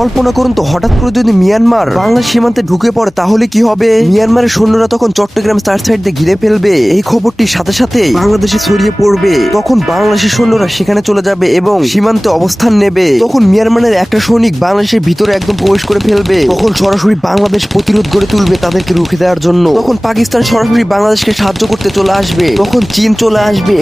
কল্পনা করুন তো, হঠাৎ করে যদি মিয়ানমার বাংলাদেশ সীমান্তে ঢুকে পড়ে, তাহলে কি হবে? মিয়ানমারের সৈন্যরা তখন চট্টগ্রাম চার সাইড ঘিরে ফেলবে। এই খবরটির সাথে সাথে বাংলাদেশে ছড়িয়ে পড়বে। তখন বাংলাদেশের সৈন্যরা সেখানে চলে যাবে এবং সীমান্তে অবস্থান নেবে। তখন মিয়ানমারের একটা সৈনিক বাংলাদেশের ভিতরে একদম প্রবেশ করে ফেলবে। তখন সরাসরি বাংলাদেশ প্রতিরোধ গড়ে তুলবে তাদেরকে রুখে দেওয়ার জন্য। তখন পাকিস্তান সরাসরি বাংলাদেশকে সাহায্য করতে চলে আসবে। তখন চীন চলে আসবে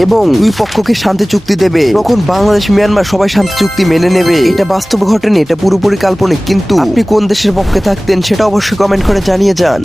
এবং দুই পক্ষকে শান্তি চুক্তি দেবে। তখন বাংলাদেশ, মিয়ানমার সবাই শান্তি চুক্তি মেনে নেবে। এটা বাস্তব ঘটেনি, এটা পুরোপুরি কাল্পনিক কিন্তু আপনি কোন দেশের পক্ষে থাকতেন সেটা অবশ্যই কমেন্ট করে জানিয়ে যান।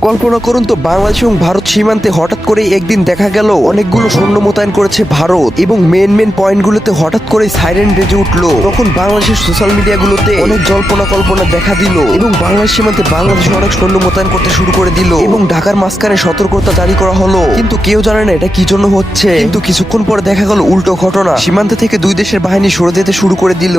কল্পনা করুন তো, বাংলাদেশ এবং ভারত সীমান্তে হঠাৎ করে একদিন দেখা গেল, অনেকগুলো সৈন্য মোতায়েন করেছে ভারত এবং মেন মেন পয়েন্টগুলোতে হঠাৎ করে সাইরেন বেজে উঠল। তখন বাংলাদেশের সোশ্যাল মিডিয়াগুলোতে অনেক জল্পনা কল্পনা দেখা দিল এবং বাংলাদেশ সীমান্তে বাংলাদেশ অনেক সৈন্য মোতায়েন করতে শুরু করে দিল এবং ঢাকার মাঝখানে সতর্কতা জারি করা হলো। কিন্তু কেউ জানে না এটা কি জন্য হচ্ছে। কিন্তু কিছুক্ষণ পরে দেখা গেল উল্টো ঘটনা। সীমান্ত থেকে দুই দেশের বাহিনী সরে যেতে শুরু করে দিল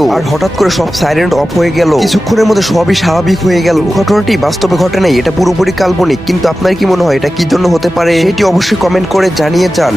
আর হঠাৎ করে সব সাইরেন্ট অফ হয়ে গেল। কিছুক্ষণের মধ্যে সবই স্বাভাবিক হয়ে গেল। ঘটনাটি বাস্তবে ঘটে নাই, এটা পুরোপুরি কাল্পনিক। কিন্তু আপনার কি মনে হয় এটা কি জন্য হতে পারে? সেটি অবশ্যই কমেন্ট করে জানিয়ে যান।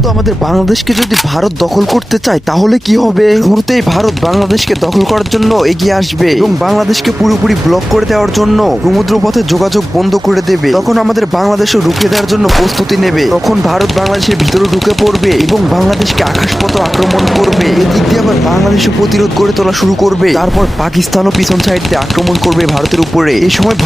ভাবুন তো আমাদের বাংলাদেশকে যদি ভারত দখল করতে চায়, তাহলে কি হবে? শুরুতেই ভারত বাংলাদেশকে দখল করার জন্য এগিয়ে আসবে এবং বাংলাদেশকে পুরোপুরি ব্লক করে দেওয়ার জন্য সমুদ্র পথে যোগাযোগ বন্ধ করে দেবে। তখন আমাদের বাংলাদেশও রুখে দেওয়ার জন্য প্রস্তুতি নেবে। তখন ভারত বাংলাদেশের ভিতরে ঢুকে পড়বে এবং বাংলাদেশকে আকাশপথ আক্রমণ করবে। এদিক দিয়ে আবার বাংলাদেশও প্রতিরোধ করে তোলা শুরু করবে। তারপর পাকিস্তানও পিছন সাইড দিয়ে আক্রমণ করবে ভারতের উপরে। এই সময়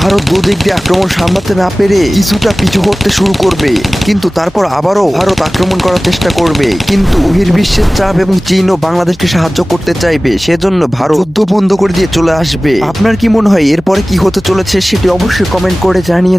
ভারত দুদিক দিয়ে আক্রমণ সামলাতে না পেরে কিছুটা পিছু করতে শুরু করবে। কিন্তু তারপর আবারও ভারত আক্রমণ করার চেষ্টা করবে, কিন্তু বহির্বিশ্বের চাপ এবং চীন ও বাংলাদেশকে সাহায্য করতে চাইবে, সেজন্য ভারত যুদ্ধ বন্ধ করে দিয়ে চলে আসবে। আপনার কি মনে হয়, এরপরে কি হতে চলেছে সেটি অবশ্যই কমেন্ট করে জানিয়ে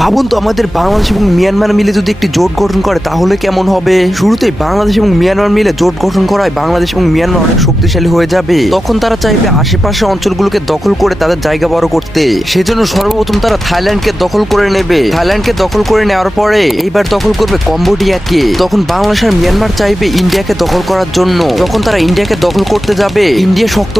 ভাবুন তো, আমাদের বাংলাদেশ এবং মিয়ানমার মিলে যদি একটি জোট গঠন করে, তাহলে কেমন হবে? শুরুতেই বাংলাদেশ এবং মিয়ানমার মিলে জোট গঠন করায় বাংলাদেশ এবং মিয়ানমার অনেক শক্তিশালী হয়ে যাবে। তখন তারা চাইবে আশেপাশে অঞ্চলগুলোকে দখল করে তাদের জায়গা বড় করতে। সেজন্য সর্বপ্রথম তারা থাইল্যান্ডকে দখল করে নেবে। থাইল্যান্ডকে দখল করে নেওয়ার পরে এইবার দখল করবে কম্বোডিয়াকে। তখন বাংলাদেশ আর মিয়ানমার চাইবে ইন্ডিয়াকে দখল করার জন্য। যখন তারা ইন্ডিয়াকে দখল করতে যাবে, ইন্ডিয়া শক্ত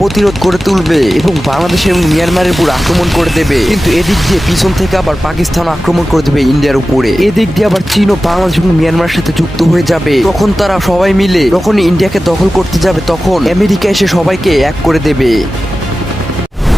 প্রতিরোধ করে তুলবে এবং বাংলাদেশ এবং মিয়ানমারের উপর আক্রমণ করে দেবে। কিন্তু এদিক দিয়ে পিছন থেকে আবার পাকিস্তান আক্রমণ করে দেবে ইন্ডিয়ার উপরে। এদিক দিয়ে আবার চীন ও বাংলাদেশ এবং মিয়ানমারের সাথে যুক্ত হয়ে যাবে। তখন তারা সবাই মিলে যখন ইন্ডিয়াকে দখল করতে যাবে, তখন আমেরিকা এসে সবাইকে এক করে দেবে।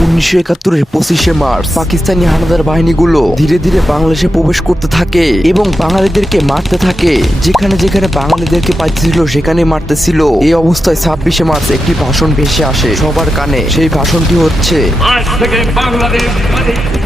উনিশশো একাত্তরের পঁচিশে মার্চ পাকিস্তানি হানাদার বাহিনীগুলো ধীরে ধীরে বাংলাদেশে প্রবেশ করতে থাকে এবং বাঙালিদেরকে মারতে থাকে। যেখানে যেখানে বাঙালিদেরকে পাইতেছিল সেখানে মারতেছিল। এই অবস্থায় ছাব্বিশে মার্চ একটি ভাষণ ভেসে আসে সবার কানে। সেই ভাষণটি হচ্ছে।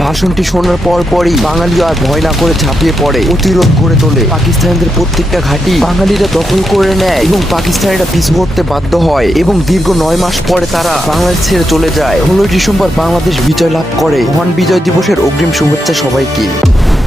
ভাষণটি শোনার পর পরই বাঙালি আর ভয় না করে ঝাঁপিয়ে পড়ে প্রতিরোধ করে তোলে। পাকিস্তানিদের প্রত্যেকটা ঘাঁটি বাঙালিরা দখল করে নেয় এবং পাকিস্তানিরা পিছু হটতে বাধ্য হয় এবং দীর্ঘ নয় মাস পরে তারা বাংলাদেশ ছেড়ে চলে যায়। ষোলোই ডিসেম্বর বাংলাদেশ বিজয় লাভ করে মহান বিজয় দিবসের অগ্রিম শুভেচ্ছা সবাইকে।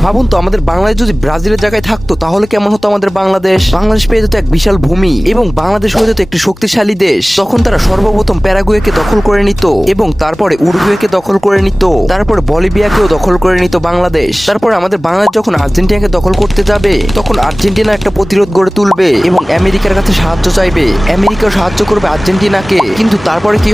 ভাবুন তো, আমাদের বাংলাদেশ যদি ব্রাজিলের জায়গায় থাকতো, তাহলে কেমন হতো আমাদের বাংলাদেশ? বাংলাদেশ পেয়ে যেত এক বিশাল ভূমি এবং বাংলাদেশ হয়ে যেত একটি শক্তিশালী দেশ। তখন তারা সর্বপ্রথম প্যারাগুয়েকে দখল করে নিত এবং তারপরে উরুগুয়েকে দখল করে নিত। তারপরে বলিভিয়াকেও দখল করে নিত বাংলাদেশ। তারপরে আমাদের বাংলাদেশ যখন আর্জেন্টিনাকে দখল করতে যাবে, তখন আর্জেন্টিনা একটা প্রতিরোধ গড়ে তুলবে এবং আমেরিকার কাছে সাহায্য চাইবে। আমেরিকাও সাহায্য করবে আর্জেন্টিনাকে। কিন্তু তারপরে কি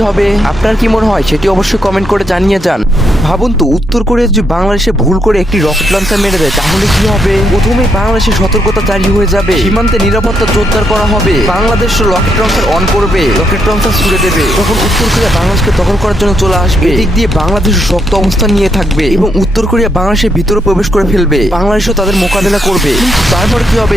হবে? আপনার কি মনে হয়? সেটি অবশ্যই কমেন্ট করে জানিয়ে যান। ভাবুন তো, উত্তর কোরিয়া যদি বাংলাদেশে ভুল করে একটি রকেট লঞ্চার মেরে দেয় তাহলে কি হবে? প্রথমে বাংলাদেশে সতর্কতা জারি হয়ে যাবে। সীমান্তে নিরাপত্তা জোরদার করা হবে। বাংলাদেশ রকেট লঞ্চার অন করবে। রকেট লঞ্চার ছুড়ে দেবে। তখন উত্তর কোরিয়া বাংলাদেশকে দখল করার জন্য চলে আসবে। এদিক দিয়ে বাংলাদেশ শক্ত অবস্থান নিয়ে থাকবে এবং উত্তর কোরিয়া বাংলাদেশের ভিতরে প্রবেশ করে ফেলবে। বাংলাদেশও তাদের মোকাবেলা করবে। কিন্তু তারপর কি হবে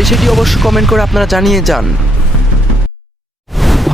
সেটি অবশ্যই কমেন্ট করে আপনারা জানিয়ে যান।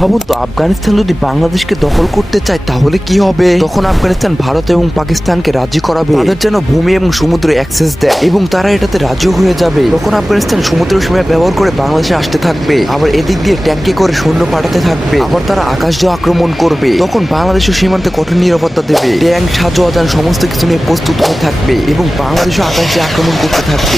ভাবুন তো আফগানিস্তান যদি বাংলাদেশকে দখল করতে চায়, তাহলে কি হবে? তখন আফগানিস্তান ভারত এবং পাকিস্তানকে রাজি করাবে। তাদের যেন ভূমি এবং সমুদ্রে অ্যাক্সেস দেয় এবং তারা এটাতে রাজিও হয়ে যাবে। তখন আফগানিস্তান সমুদ্র সীমা ব্যবহার করে বাংলাদেশে আসতে থাকবে। আবার এদিক দিয়ে ট্যাঙ্কে করে সৈন্য পাঠাতে থাকবে। আবার তারা আকাশ দিয়ে আক্রমণ করবে। তখন বাংলাদেশের সীমান্তে কঠোর নিরাপত্তা দেবে। ট্যাঙ্ক, সাজো আদান সমস্ত কিছু নিয়ে প্রস্তুত হয়ে থাকবে এবং বাংলাদেশও আকাশ আক্রমণ করতে থাকবে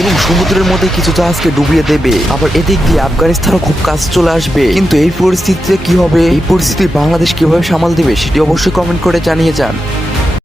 এবং সমুদ্রের মধ্যে কিছু জাহাজকে ডুবিয়ে দেবে। আবার এদিক দিয়ে আফগানিস্তানও খুব কাজ চলে আসবে। কিন্তু এই পরিস্থিতিতে কি হবে? এই পরিস্থিতি বাংলাদেশ কীভাবে সামাল দেবে সেটি অবশ্যই কমেন্ট করে জানিয়ে যান।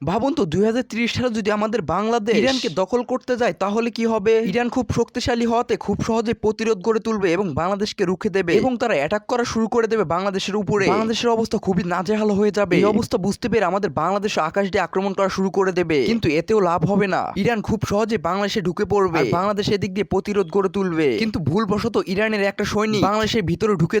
ভাবুন তো দুই হাজার ত্রিশ সালে যদি আমাদের বাংলাদেশ ইরানকে দখল করতে যায় তাহলে কি হবে? ইরান খুব শক্তিশালী হওয়াতে খুব সহজে প্রতিরোধ গড়ে তুলবে এবং বাংলাদেশকে রুখে দেবে। এবং তারা অ্যাটাক করা শুরু করে দেবে বাংলাদেশের উপরে। বাংলাদেশের অবস্থা খুবই নাজেহাল হয়ে যাবে। এই অবস্থা বুঝতে পেরে আমাদের বাংলাদেশ আকাশ দিয়ে আক্রমণ করা শুরু করে দেবে। কিন্তু এতেও লাভ হবে না। ইরান খুব সহজে বাংলাদেশে ঢুকে পড়বে। বাংলাদেশ এদিক দিয়ে প্রতিরোধ গড়ে তুলবে। কিন্তু ভুলবশত ইরানের একটা সৈনিক বাংলাদেশের ভিতরে ঢুকে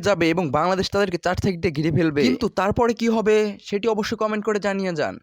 যাবে এবং বাংলাদেশ তাদেরকে চার দিয়ে ঘিরে ফেলবে। কিন্তু তারপরে কি হবে? সেটি অবশ্যই কমেন্ট করে জানিয়ে যান।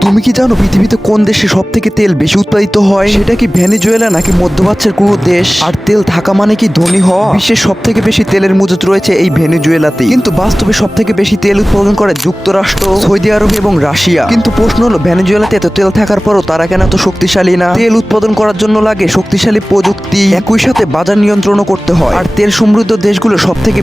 তুমি কি জানো পৃথিবীতে কোন দেশে সব থেকে তেল বেশি উৎপাদিত হয়? সেটা কি ভেনেজুয়েলা নাকি মধ্যপ্রাচ্যের কোনো দেশ? আর তেল থাকা মানে কি ধনী হওয়া? বিশ্বের সব থেকে বেশি তেলের মজুত রয়েছে এই ভেনেজুয়েলাতে কিন্তু বাস্তবে সব থেকে বেশি তেল উৎপাদন করে যুক্তরাষ্ট্র, সৌদি আরব এবং রাশিয়া। কিন্তু প্রশ্ন হলো, ভেনেজুয়েলাতে এত তেল থাকার পরও তারা কেন এত শক্তিশালী না? তেল উৎপাদন করার জন্য লাগে শক্তিশালী প্রযুক্তি, একই সাথে বাজার নিয়ন্ত্রণও করতে হয়। আর তেল সমৃদ্ধ দেশগুলো সব থেকে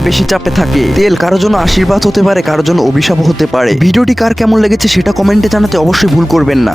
বেশি চাপে থাকে। তেল কারও জন্য আশীর্বাদ হতে পারে, কারও জন্য অভিশাপ হতে পারে। ভিডিওটি কার কেমন লেগেছে সেটা কমেন্টে জানাতে অবশ্যই ভুল করবেন না।